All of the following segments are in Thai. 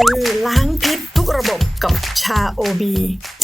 คือล้างพิษทุกระบบกับชาโอบี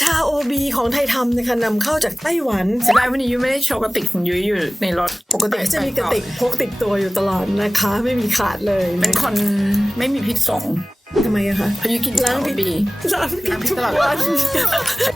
ชาโอบีของไทยทำนะคะนำเข้าจากไต้หวันเสียดายวันนี้ยุ้ยไม่ได้โชว์กระติกของยุ้ยอยู่ในรถปกติจะมีกระติกพกติดตัวอยู่ตลอดนะคะ ไม่มีขาดเลย เป็นคนไม่มีพิษสงทำไมอะคะเพราะยุ้ยกินล้าล้างงพิษบีล้างพิษล้างพิษทุกตลอดวัน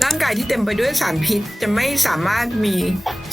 ร่างกายที่เต็มไปด้วยสารพิษจะไม่สามารถมี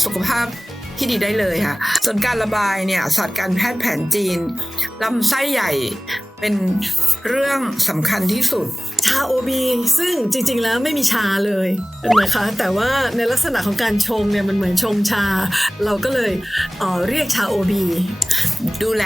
สุขภาพที่ดีได้เลยค่ะ ส่วนการระบายเนี่ยศาสตร์การแพทย์แผนจีนลำไส้ใหญ่ เป็นเรื่องสำคัญที่สุด ชาโอบีซึ่งจริง ๆ แล้วไม่มีชาเลยนะคะแต่ว่าในลักษณะของการชงเนี่ยมันเหมือนชงชา เราก็เลยเอ่อเรียกชาโอบีดูแล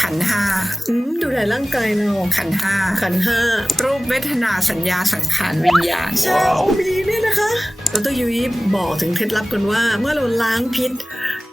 ขันธ์ห้าอืมดูแลร่างกายเราขันธ์ห้าขันธ์ห้ารูปเวทนาสัญญาสังขารวิญญาณชาโอบีเนี่ยนะคะดรยุ้ยบอกถึงเคล็ดลับกันว่าเมื่อเราล้างพิษ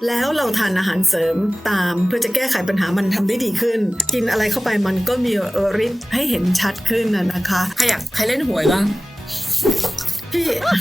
แล้วเราทานอาหารเสริมตาม เพื่อจะแก้ไขปัญหามันทำได้ดีขึ้น กินอะไรเข้าไปมันก็มีฤทธิ์ให้เห็นชัดขึ้นนะนะคะใครอยากใครเล่นหวยบ้าง พี่อะ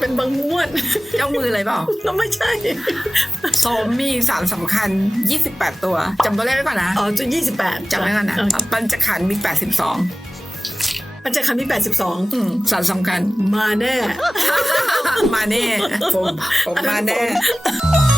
เป็นบางงวดเจ้ามืออะไรเปล่าก็ไม่ใช่โสมมีสารสำคัญ 28 ตัวจำตัวเลขไว้ก่อนนะอ๋อจุดยี่สิบแปดจำไว้ก่อนนะปัญจขันธ์มี 82มันจะคำที่แปดสิบสองอืมสารสำคัญ มาแน่ มาแน่ ผมผมมาแน่อันนั้นผม